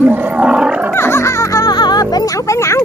เป็นหยังเป็นหยัง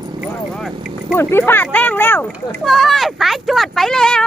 หุ่นพี่ฟ้าแต้งแล้วโอ้ยสายจวดไปแล้ว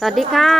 สวัสดีค่ะ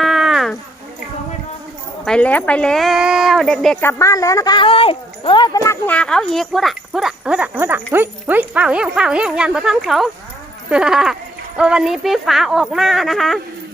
ไปแล้วไปแล้ว เด็กๆกลับบ้านแล้วนะคะเอ้ยเอ้ยไปลักหยาเอาอีกพุดอะพุดอะพุดอะพุดอะเฮ้ยเฮ้ยเฝ้าแห้งเฝ้าแห้งยันมาทำเขาเออวันนี้พี่ฟ้าออกหน้านะคะ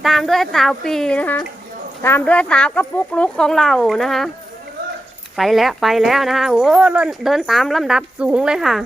ตามด้วยสาวปีนะคะ ตามด้วยสาวกระปุกลุกของเรานะคะ ไปแล้วไปแล้วนะคะโอ้เดินเดินตามลำดับสูงเลยค่ะ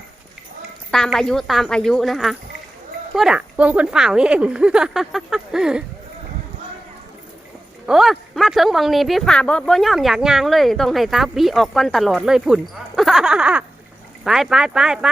ตามอายุตามอายุนะคะพูดอะพวงคุณฝ่าวเอง โอ้มาถึงบางนี้พี่ฝ่าบ่บ่ยอมอยากยางเลย ต้องให้สาวปีออกก่อนตลอดเลยผุ่น ไปไปไปไป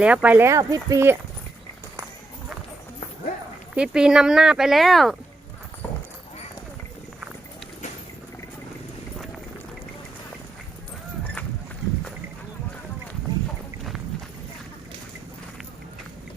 แล้วไปแล้ว พี่ปี พี่ปีนำหน้าไปแล้ว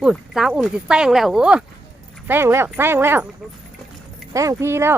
อุ้ยสาวอุ่มสิแซงแล้วโอ้แซงแล้วแซงแล้วแซงพี่แล้ว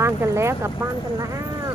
บ้านกันแล้วกลับบ้านกันแล้ว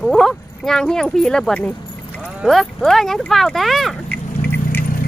โอ้ยางเฮียงพี่เลยบดนี่เออเออยังจะเฝ้าแต่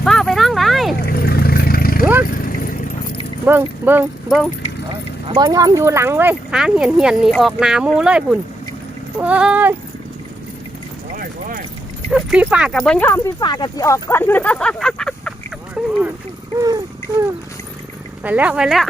ป้าไปนั่งได้เออเบิ่งเบิ่งเบิ่งบ่ยอมอยู่หลังเลยขานเหียนเหียนนี่ออกหนามูเลยพุ่นเอ้ยพี่ฝากกับบ่ยอมพี่ฝากกับสิออกก่อน ไปแล้วไปแล้ว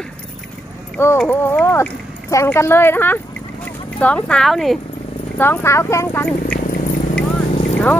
โอ้โห แข่งกันเลยนะคะสองสาวนี่สองสาวแข่งกันเอา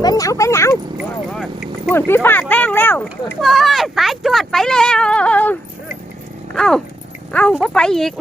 เป็นยังเป็นยังหุ่นพี่ฟาดแต้งแล้วโอ้ยสายจวดไปแล้ว เอ้าเอ้าบ่ไปอีก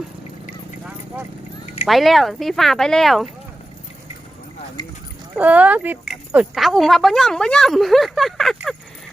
ไปแล้วพี่ฟาไปแล้ว เออพี่เออสาวอุ้มว่าบ่ย่อมบ่ย่อม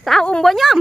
สาวอุ้มบ่ย่อม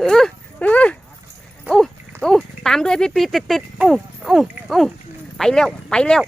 เออเอออู้อู้ตามด้วยพี่ปีติดติดอู้อู้อู้ไปแล้วไปแล้ว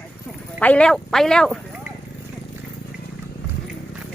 ไปแล้วไปแล้ว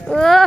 เออ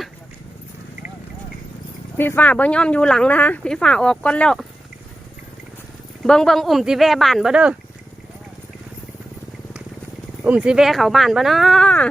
พี่ฝ่าบ่ยอมอยู่หลังนะคะพี่ฝ่าออกก่อนแล้ว เบิงเบิงอุ่มสิแวบ้านบ่เด้อ อุ่มสิแวเขาบ้านบ่เนาะ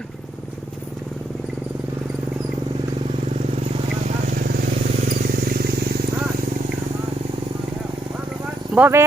บ่แว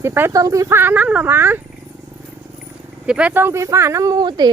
สิไปตรงพี่ฟ้าน้ำหรอมะสิไปตรงพี่ฟ้าน้ำมูติ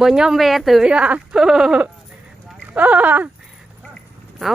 บ่ยอมแวตื่นอะเออเอา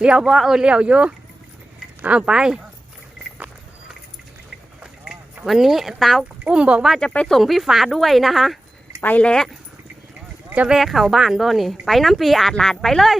เลี้ยวบ่เออเลี้ยวอยู่ เอาไป วันนี้ตาอุ้มบอกว่าจะไปส่งพี่ฟ้าด้วยนะคะ ไปแล้ว จะแวะเข้าบ้านบ่นี่ ไปน้ำปีอาดหลาดไปเลย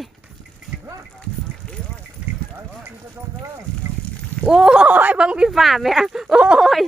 โอ้ยบังพี่ฟ้าแม่โอ้ย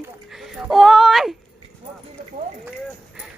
โอ้ย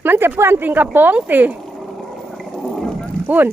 มันจะเปื้อนติงกระโปรงสิคุณ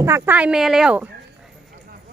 องทักทายแม่แล้ว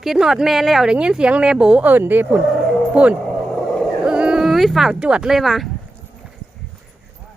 คิดหอดแม่แล้วได้ยินเสียงแม่โบเอิ่นเด้พุ่นพุ่นเอ้ยฝ่าวจวดเลยว่ะ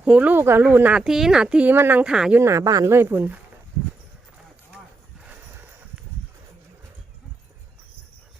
หูลูกอะลูหนาทีหนาทีมันนั่งถ่าอยู่หนาบ้านเลยพุ่น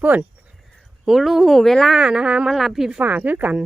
พุ่นหูลูกหูเวลานะคะมารับพี่ฝ่าคือกัน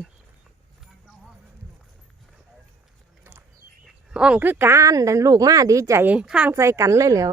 อ่องคือการแต่ลูกมาดีใจข้างใส่กันเลยแล้ว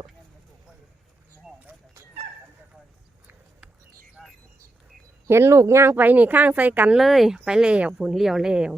เห็นลูกย่างไปนี่ข้างใส่กันเลย ไปแล้วผุนเลี้ยวแล้ว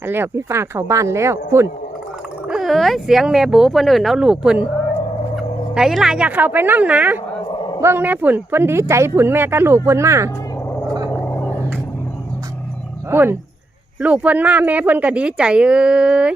อันแล้วพี่ฟ้าเข้าบ้านแล้วพุ่นเอ้ยเสียงแม่บเพิ่นอิ้นเอาลูกพุ่นแต่อีหลาอยากเข้าไปน้ำนะ เบิ่งแม่พุ่นพิ่นดีใจพุ่นแม่กับลูกพิ่นมาพุ่น ลูกเพิ่นมาแม่เพิ่นก็ดีใจเอ้ย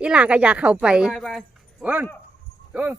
อีหลานก็อยากเข้าไป ไปไปวนจุง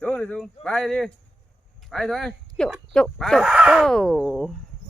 จุงจุงไปดิไปถอยโจโจโจโจ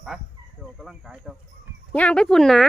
ไปโจกำลังกายเจ้าย่างไปพุ่นนะ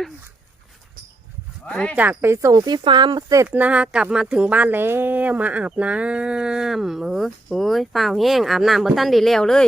หลังจากไปส่งพี่ฟาร์มเสร็จนะคะ กลับมาถึงบ้านแล้วมาอาบน้ำเออเอ้ยฝ้าวแห้งอาบน้ำบ่ทันได้แล้วเลย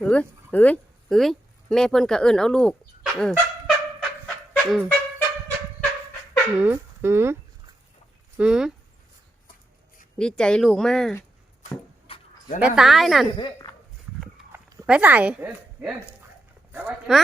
เอ้ยเอ้ยเอ้ยแม่เพิ่นก็เอิ้นเอาลูก เออ อืมหืมหืมหืมดีใจลูกมากไปตายนั่น ไปใส่เห็นเห็นฮะ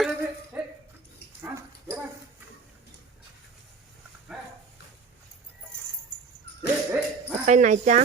ฮะเดี๋ยวมาเฮ้ยเฮ้ยมาไปไหนจ๊ะ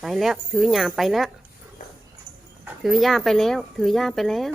ไปแล้ว ถือหยาไปแล้ว ถือย่าไปแล้ว ถือย่าไปแล้ว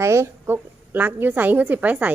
ใส่กุกลักอยู่ใส่คือสิไปใส่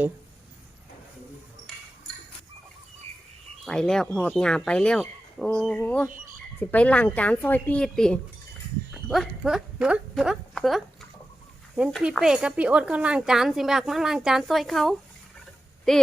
ไปแล้วหอบหยาไปแล้ว โอ้โหสิไปล้างจานซอยพี่ติเฮ้อเฮ้อเฮ้อเฮ้อเฮ้อเห็นพี่เป้กับพี่โอ๊ตเขาล้างจานสิอยากมาล้างจานซอยเขาติ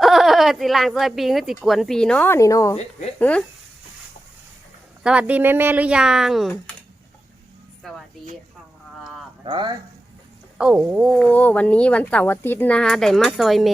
เออสิล้างซอยปีคือสิกวนพี่เนาะนี่เนาะเฮ้ยเฮ้ยฮะสวัสดีแม่แม่ๆหรือยัง สวัสดีค่ะถอย โอ้โวันนี้วันเสาร์อาทิตย์นะคะได้มาซอยเม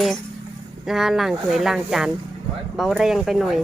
นะคะล้างถ้วยล้างจานเบาแรงไปหน่อย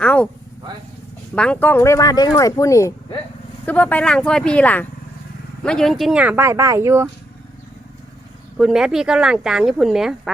เอาบังกล้องเลยว่าเด็กหน่อยผู้นี่คือว่าไปล้างซอยพี่ล่ะ มายืนกินหญ้าบ่ายบ่ายอยู่พุ่นแม่พี่ก็ล้างจานอยู่พุ่นแม่ไป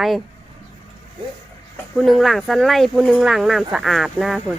ผู้หนึ่งล้างสันไล่ผู้หนึ่งล้างน้ำสะอาดนะคะพุ่น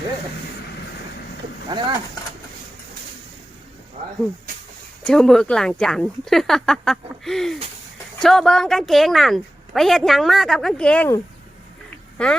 เฮ้ยมาเนี่ยมา เจ้าเบิกล้างจานโชว์เบิงกางเกงนั่น ไปเห็ดหยังมากับกางเกง ฮะ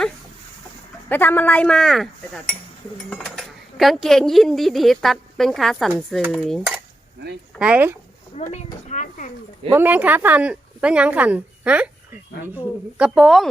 ไปทำอะไรมา ไปตัดกางเกงยินดีๆ ตัดเป็นขาสั่นเสยมานี่ไหนโมเมนต์ค้าสันเดบ่แม่นขาสั่นเป็นหยังขันฮะมากระโปรง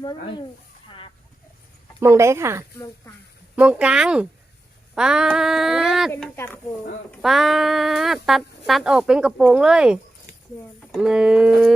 โมเมนต์ขาดมองได้ค่ะ มองตามองกลางป้าดเป็น กระโปรงป้าดตัดตัดออกเป็นกระโปรงเลยเนี่ยมื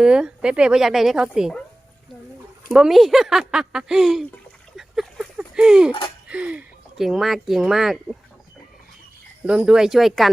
อเป๊ะๆบ่อยากได้ให้เขาสิโมเมนต์บ่มี เก่งมากเก่งมากรวมด้วยช่วยกัน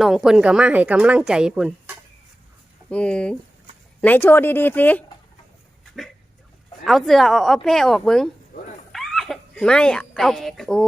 น้องพลกับมาให้กำลังใจพุ่นเออไหนโชว์ดีๆสิเอาเสื้อเอาเอาแพร่ออกเบิ้ง ไม่เอาโอ้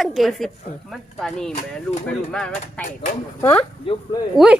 ยเก่งสิมันตอนนี้แม่รูดไปรูดมามันแตกแล้วฮะยุบเลยอุ้ย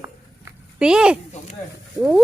ปีสมเลยโอ้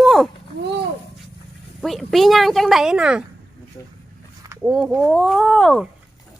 งูปีปีย่างจังไดน่ะโอ้โห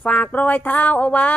ฝากรอยเท้าเอาไว้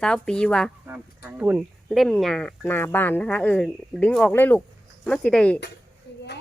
เท้าปีวะน้ำขังปุ่นเล่มหยาหนาบานนะคะ เออ ดึงออกเลยลูก มันสิได้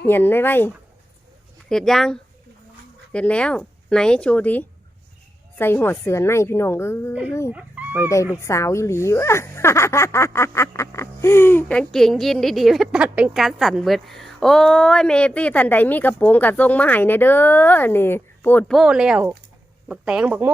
เหียนไว้ไว้เสร็จยัง เสร็จแล้ว ไหนโชว์ดิ ใส่หัวเสือในพี่น้องเอ้ยไว้ได้ลูกสาวอีหลีกางเกงยีนดีๆไปตัดเป็นการสั่นเบิด โอ้ยเมตี้ทันใดมีกระโปรงกระทรงมาให้ในเด้อนี่โพดโพแล้ว บักแตงบักโม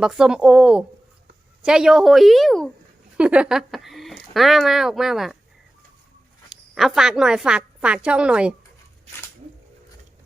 บักสมโอชายโยโหยิวมามาออกมาว่ะเอาฝากหน่อยฝากฝากช่องหน่อย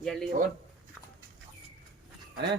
อย่าลืมโอนอันนี้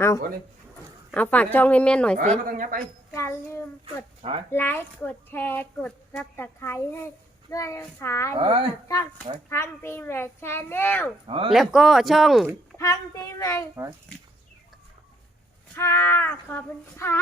เอาโอนนี่เอาฝากช่องให้แม่หน่อยเอสิอไม่ต้องยับไปอย่าลืมกดถอยไลค์กดแชร์กดซับสไครต์ให้ด้วยนะคะเอ้ยอยู่กับช่องเฮ้ยพังปีแม่ชแนลถอยแล้วก็ช่องพังปีแม่ถอยค่ะขอบคุณค่ะ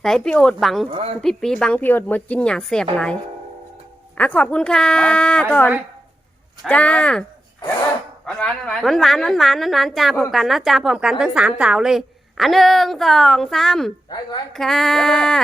ใส่พี่โอดบังพี่ปีบังพี่โอดหมดกินหยาแสบหลายอะขอบคุณค่ะก่อน จ้า หวานหวานหวานหวานหวานหวานหวานหวานจ้าพร้อมกันนะจ้าพร้อมกันทั้งสามสาวเลยอันหนึ่งสองสามถอยถอยค่ะ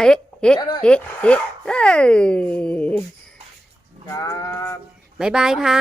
เฮ้เฮ้เฮ้เฮ้เอ้ยครับบายบายค่ะ